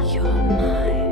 You're mine.